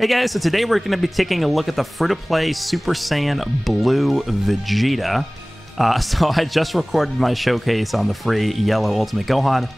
Hey guys, so today we're going to be taking a look at the free-to-play Super Saiyan Blue Vegeta. Uh, so I just recorded my showcase on the free Yellow Ultimate Gohan.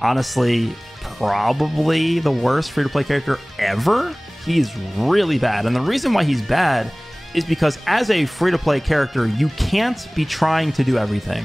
Honestly, probably the worst free-to-play character ever. He's really bad, and the reason why he's bad is because as a free-to-play character, you can't be trying to do everything.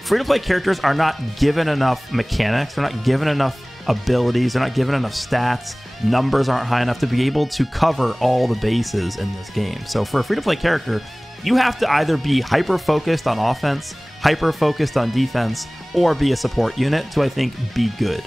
Free-to-play characters are not given enough mechanics, they're not given enough abilities, they're not given enough stats numbers aren't high enough to be able to cover all the bases in this game. So for a free to play character, you have to either be hyper focused on offense, hyper focused on defense, or be a support unit to, I think, be good.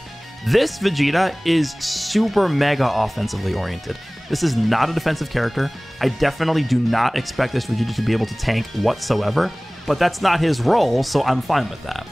This Vegeta is super mega offensively oriented. This is not a defensive character. I definitely do not expect this Vegeta to be able to tank whatsoever, but that's not his role, so I'm fine with that.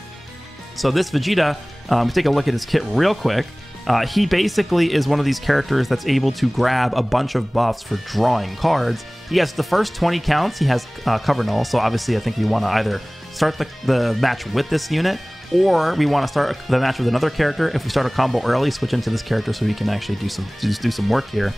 So this Vegeta, um, take a look at his kit real quick. Uh, he basically is one of these characters that's able to grab a bunch of buffs for drawing cards. He has the first 20 counts, he has uh, cover null, so obviously I think we want to either start the, the match with this unit, or we want to start the match with another character. If we start a combo early, switch into this character so we can actually do some do, some work here.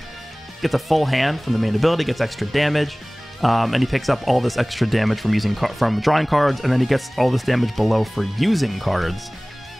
Gets a full hand from the main ability, gets extra damage, um, and he picks up all this extra damage from using from drawing cards, and then he gets all this damage below for using cards.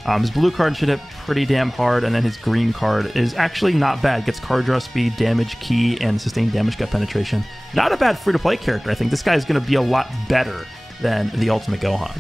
Um, his blue card should hit pretty damn hard, and then his green card is actually not bad. Gets card draw speed, damage ki, and sustained damage cut penetration. Not a bad free to play character. I think this guy is going to be a lot better than the Ultimate Gohan.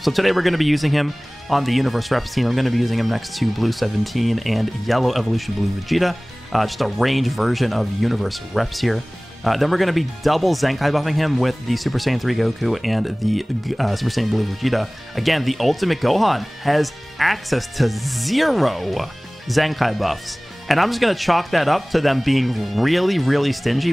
So today we're going to be using him on the Universe Reps team. I'm going to be using him next to Blue 17 and Yellow Evolution Blue Vegeta. Uh, just a range version of Universe Reps here. Uh, then we're going to be double Zenkai buffing him with the Super Saiyan 3 Goku and the uh, Super Saiyan Blue Vegeta. Again, the Ultimate Gohan has access to zero Zenkai buffs. And I'm just going to chalk that up to them being really, really stingy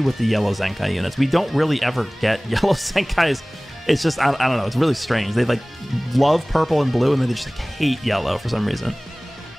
with the yellow Zenkai units. We don't really ever get yellow Zenkais. It's just, I, I don't know, it's really strange. They like love purple and blue and then they just like hate yellow for some reason.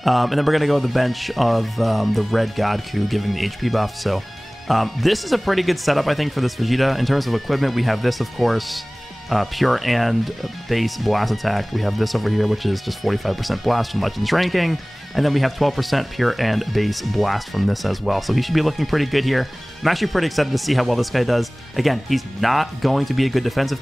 Um, and then we're going to go to the bench of um, the red Godku giving the HP buff. So um, this is a pretty good setup, I think, for this Vegeta. In terms of equipment, we have this, of course, uh, pure and base blast attack. We have this over here, which is just 45% blast from Legends ranking. And then we have 12% pure and base blast from this as well. So he should be looking pretty good here. I'm actually pretty excited to see how well this guy does. Again, he's not going to be a good defensive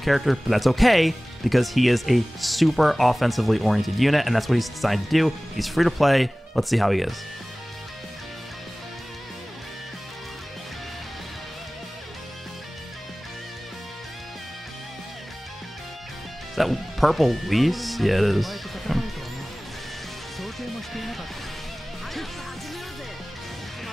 character, but that's okay because he is a super offensively oriented unit, and that's what he's designed to do. He's free to play. Let's see how he is. That purple Whis? Yeah, it is.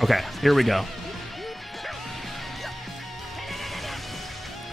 Okay, here we go.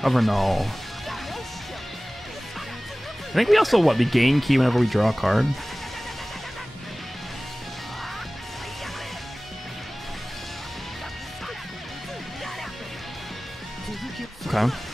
Cover null. I think we also, what, we gain ki whenever we draw a card? Okay.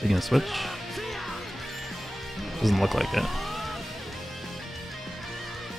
He gonna switch? Doesn't look like it.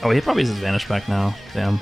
Oh, he probably has his vanish back now. Damn.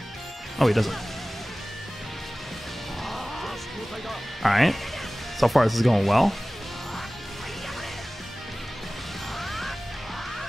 Oh, he doesn't. Alright. So far, this is going well.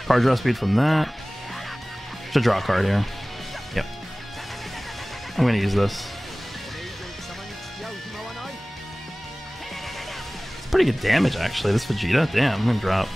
Card draw speed from that. Should draw a card here. Yep. I'm gonna use this. Pretty good damage, actually, this Vegeta. Damn, I'm gonna drop.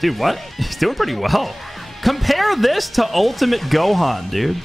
Dude, what? He's doing pretty well. Compare this to Ultimate Gohan, dude.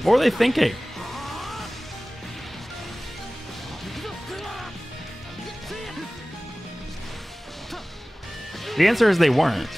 What were they thinking? The answer is they weren't.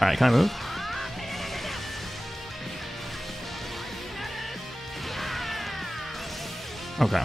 Alright, can I move? Okay.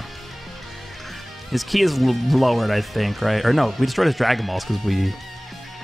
His ki is lowered, I think, right? Or no, we destroyed his Dragon Balls because we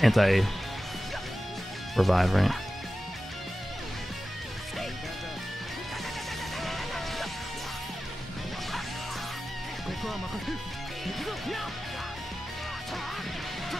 anti-revive, right?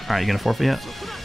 Alright, you gonna forfeit yet?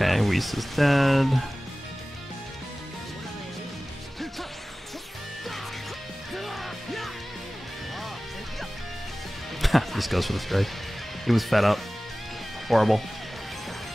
Okay, Whis is dead. Just goes for the strike. He was fed up. Horrible.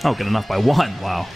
Oh, good enough by one. Wow.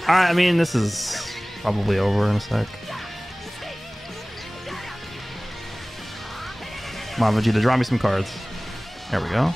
Alright, I mean, this is probably over in a sec. Come on, Vegeta, draw me some cards. There we go.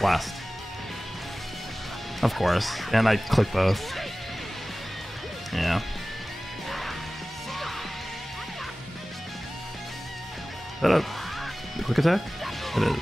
Blast. Of course. And I click both. Yeah. Is that a quick attack? It is.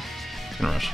It's gonna rush.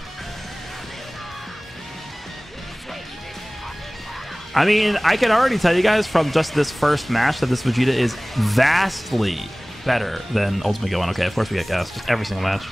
I mean, I can already tell you guys from just this first match that this Vegeta is vastly better than Ultimate Gohan. Okay, of course we get gas. Just every single match.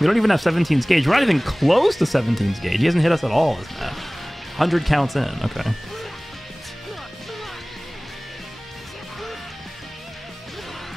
We don't even have 17's gauge. We're not even close to 17's gauge. He hasn't hit us at all this match. 100 counts in. Okay.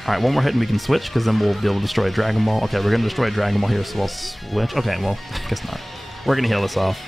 Alright, one more hit and we can switch, because then we'll be able to destroy Dragon Ball. Okay, we're going to destroy Dragon Ball here, so we'll switch. Okay, well, I guess not. We're going to heal this off.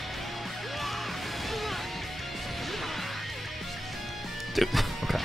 Dude, okay.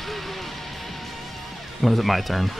When is it my turn?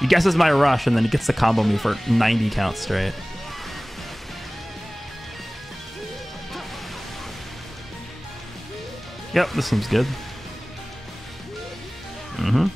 He guesses my rush, and then he gets to combo me for 90 counts straight. Yep, this seems good. Mm-hmm.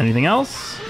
Anything else?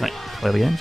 Right, play the game.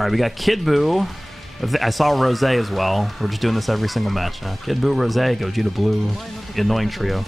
All right, we got Kid Buu. I saw Rose as well. We're just doing this every single match now. Kid Buu, Rose, Gogeta Blue, the annoying trio.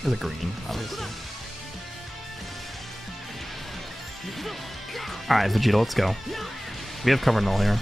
There's a green, obviously. Alright, Vegeta, let's go. We have cover null here.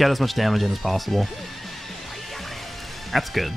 Get as much damage in as possible. That's good.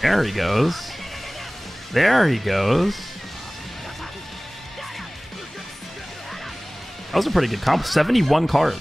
There he goes. There he goes. That was a pretty good comp. 71 cards.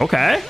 Okay.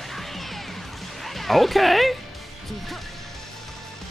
Okay.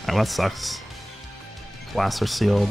Alright, that sucks. Blasts are sealed.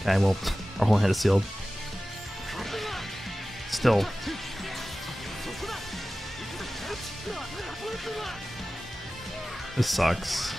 Okay, well, our whole head is sealed. Still. This sucks.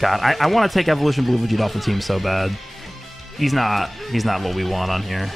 God, I, I want to take Evolution Blue Vegeta off the team so bad. He's not he's not what we want on here.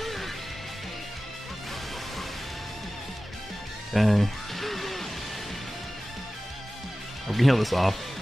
Okay. We can heal this off.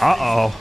Uh-oh.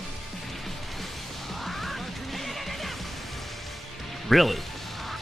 Really?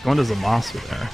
Going to Zamasu there.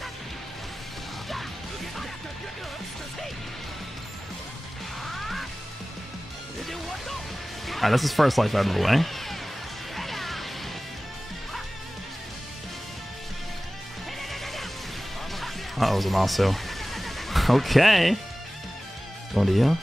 Alright, that's his first life out of the way. Uh oh, Zamasu. Okay. Going to you.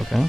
Okay.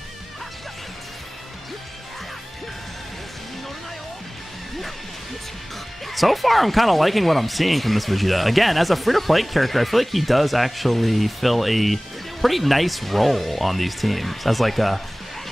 So far, I'm kind of liking what I'm seeing from this Vegeta. Again, as a free-to-play character, I feel like he does actually fill a pretty nice role on these teams as like a,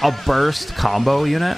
a burst combo unit.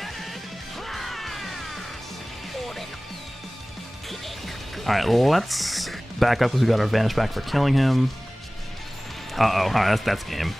All right, let's back up because we got our vanish back for killing him. Uh oh, alright, that's that's game.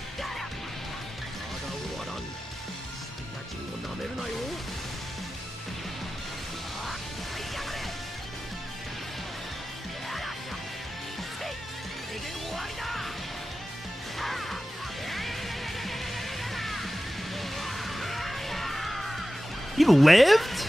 Lived?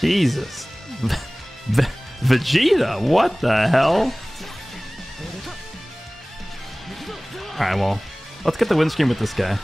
Jesus. V Vegeta, what the hell? Alright, well, let's get the win screen with this guy.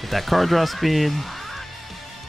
Get that card draw speed.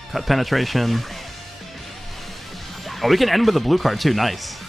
Cut penetration. Oh, we can end with a blue card too, nice.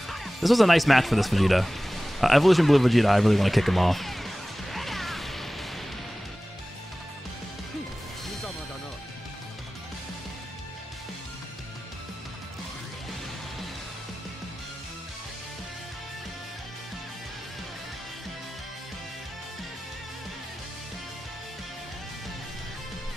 This was a nice match for this Vegeta. Uh, Evolution Blue Vegeta, I really want to kick him off.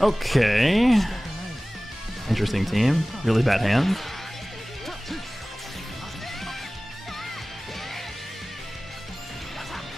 Okay. Interesting team. Really bad hand.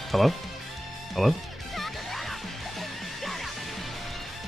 Hello? Hello?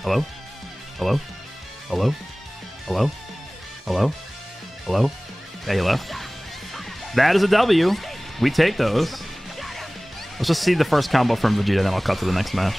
Hello? Hello? Hello? Hello? Hello? Hello? Yeah, you left. That is a W. We take those. Let's just see the first combo from Vegeta, then I'll cut to the next match.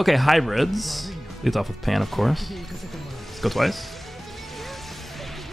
Okay, hybrids. Leads off with Pan, of course. Let's go twice.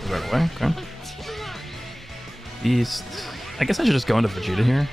Right away, okay. Beast. I guess I should just go into Vegeta here.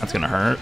That's gonna hurt.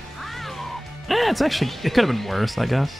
Eh, it's actually, it could have been worse, I guess.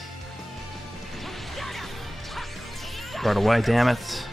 Right away, damn it.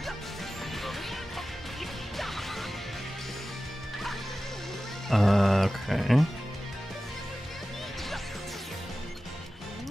Uh, okay.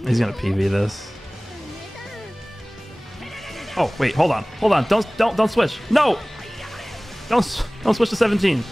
He's gonna PV this. Oh wait, hold on, hold on! Don't don't don't switch! No! Don't don't switch to 17.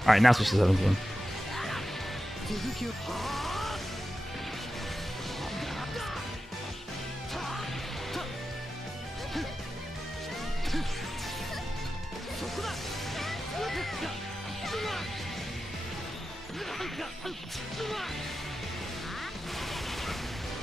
All right, now switch to 17.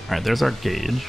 All right, there's our gauge.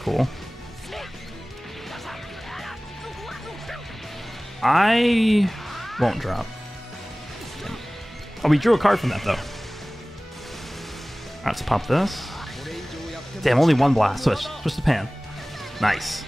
Cool. I won't drop. Oh, we drew a card from that, though. Alright, let's pop this. Damn, only one blast. Switch. Switch to pan. Nice.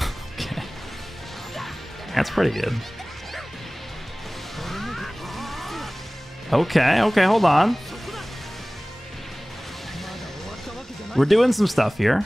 okay. That's pretty good. Okay, okay, hold on. We're doing some stuff here.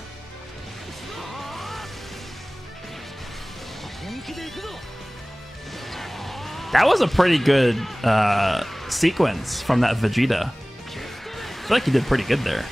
That was a pretty good uh, sequence from that Vegeta. I feel like he did pretty good there.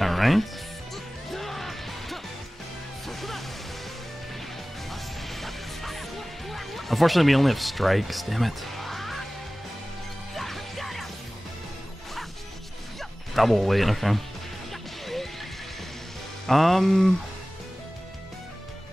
All right. Unfortunately, we only have strikes. Damn it. Double weight. Okay. Um.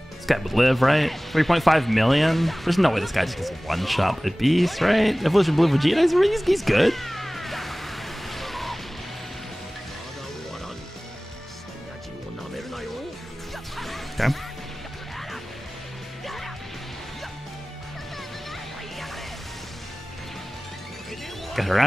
This guy would live, right? 3.5 million? There's no way this guy just gets one shot by Beast, right? Evolution Blue Vegeta, he's, he's good.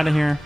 Out of here.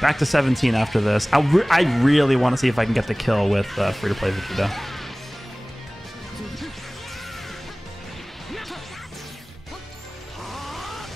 Back to 17 after this. I, re I really want to see if I can get the kill with uh, free-to-play Vegeta.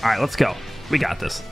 Alright, let's go. We got this.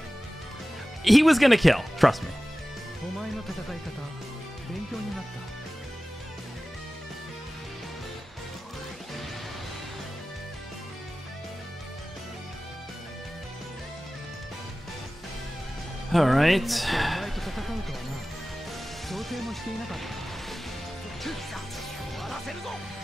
He was gonna kill. Trust me. Alright.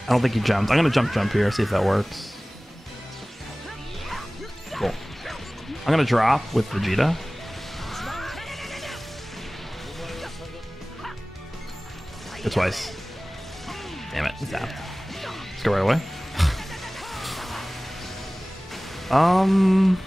I don't think he jumped. I'm gonna jump jump here, see if that works. Cool. I'm gonna drop with Vegeta. It's twice. Damn it, zapped. Let's go right away. um...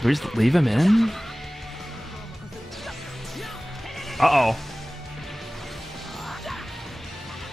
Do we just leave him in? Uh oh.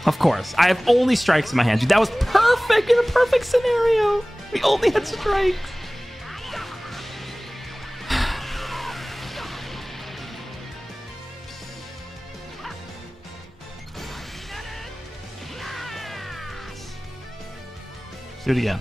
Of course. I have only strikes in my hand. Dude, that was perfect in a perfect scenario. We only had strikes. Do it again.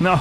No.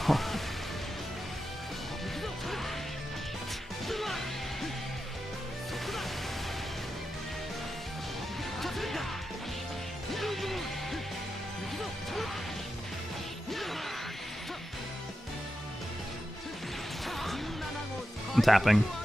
I'm tapping.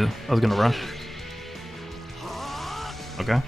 I was gonna rush. Okay.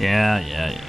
Yeah, yeah, yeah.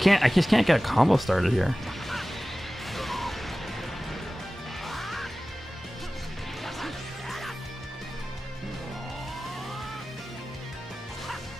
Can't I just can't get a combo started here.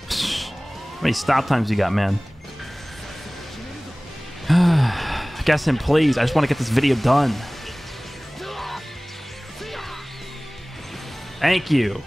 How many stop times you got, man? Guess him, please. I just want to get this video done. Thank you.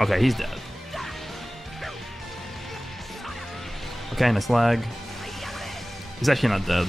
Okay, he's dead. Okay, nice lag. He's actually not dead.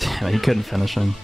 Damn he couldn't finish him.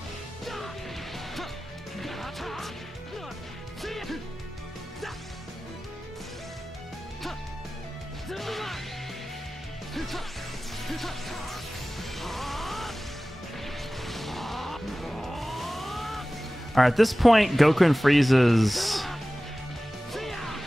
All right, at this point, Goku and Frieza's.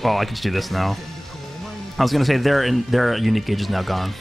Well, I can just do this now. I was gonna say their their unique gauge is now gone.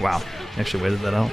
Wow, actually waited that out.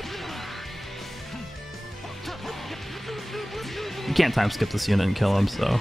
You can't time skip this unit and kill him, so.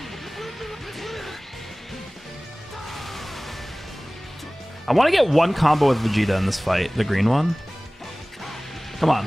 I want to get one combo with Vegeta in this fight, the green one. Come on.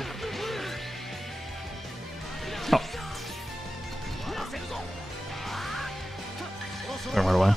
Oh. Went right away.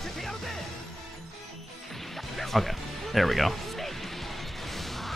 Okay, there we go.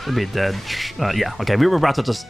Should be dead. Uh, yeah, okay, we were about to just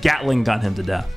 Gatling gun him to death.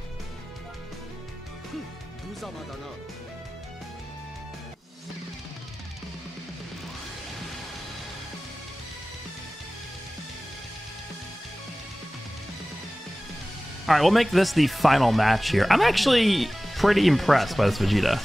All right, we'll make this the final match here. I'm actually pretty impressed by this Vegeta.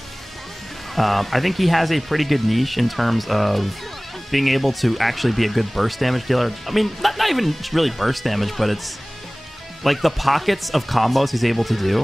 Um, I think he has a pretty good niche in terms of being able to actually be a good burst damage dealer. I mean, not, not even really burst damage, but it's like the pockets of combos he's able to do.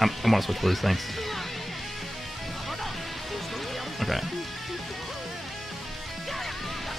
I'm, I want to switch blues, thanks. Okay.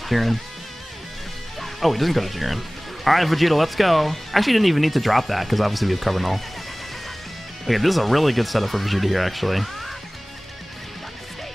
Jiren. Oh, he doesn't go to Jiren. All right, Vegeta, let's go. Actually, didn't even need to drop that because obviously we have cover null. Okay, this is a really good setup for Vegeta here, actually.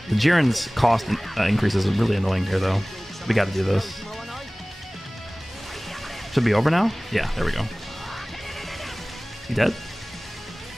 The Jiren's cost uh, increases are really annoying here, though. We got to do this. Should be over now? Yeah, there we go. He dead?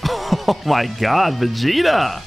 Oh my god, Vegeta!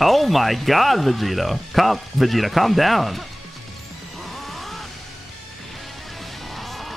Oh my god, Vegeta. Calm, Vegeta, calm down.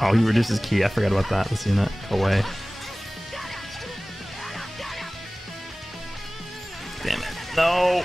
Oh, he reduces ki. I forgot about that. Let's see that away. Damn it. No!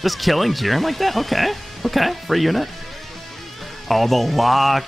Just killing Jiren like that? Okay. Okay. Free unit. All oh, the lock.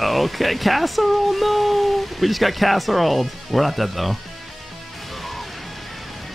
Okay, casserole, no! We just got casseroled. We're not dead, though.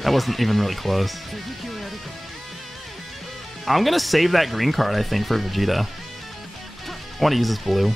That wasn't even really close. I'm gonna save that green card, I think, for Vegeta. I want to use this blue.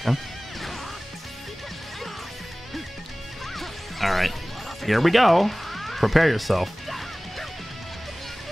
Okay. Alright. Here we go. Prepare yourself.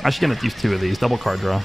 Actually gonna use two of these. Double card draw.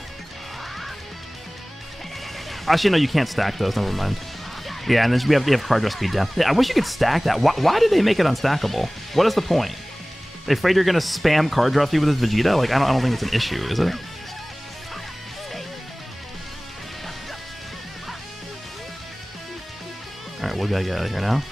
Actually, no, you can't stack those. Never mind. Yeah, and then we have, we have card draw speed down. Yeah, I wish you could stack that. Why, why did they make it unstackable? What is the point? They afraid you're gonna spam card draw speed with this Vegeta? Like, I don't, I don't think it's an issue, is it? We gotta get out of here now.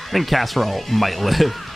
I think Casserole might live.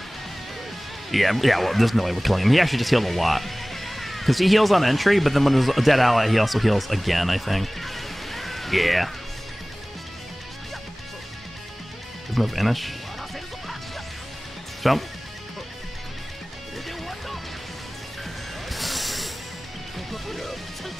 Yeah, yeah, well, there's no way we're killing him. He actually just healed a lot. Because he heals on entry, but then when there's a dead ally, he also heals again, I think. Yeah. There's no vanish. Jump.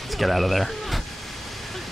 Let's get out of there.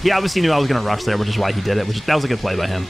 He obviously knew I was going to rush there, which is why he did it. Which that was a good play by him.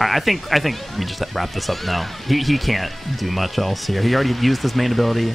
I think I think we just wrap this up now. He he can't do much else here. He already used his main ability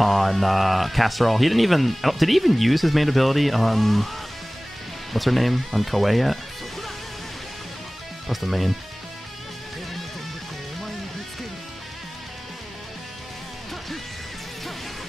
on uh, Casserole. He didn't even did he even use his main ability on what's her name on Koei yet? That's the main.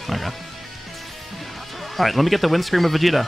Okay. Alright, let me get the win screen of Vegeta.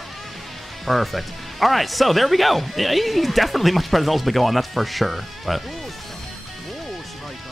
Perfect. Alright, so there we go. Yeah, he's definitely much better than Ultimate Gohan, that's for sure. But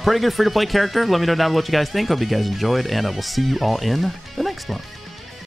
Pretty good free-to-play character. Let me know down below what you guys think. Hope you guys enjoyed, and I will see you all in the next one.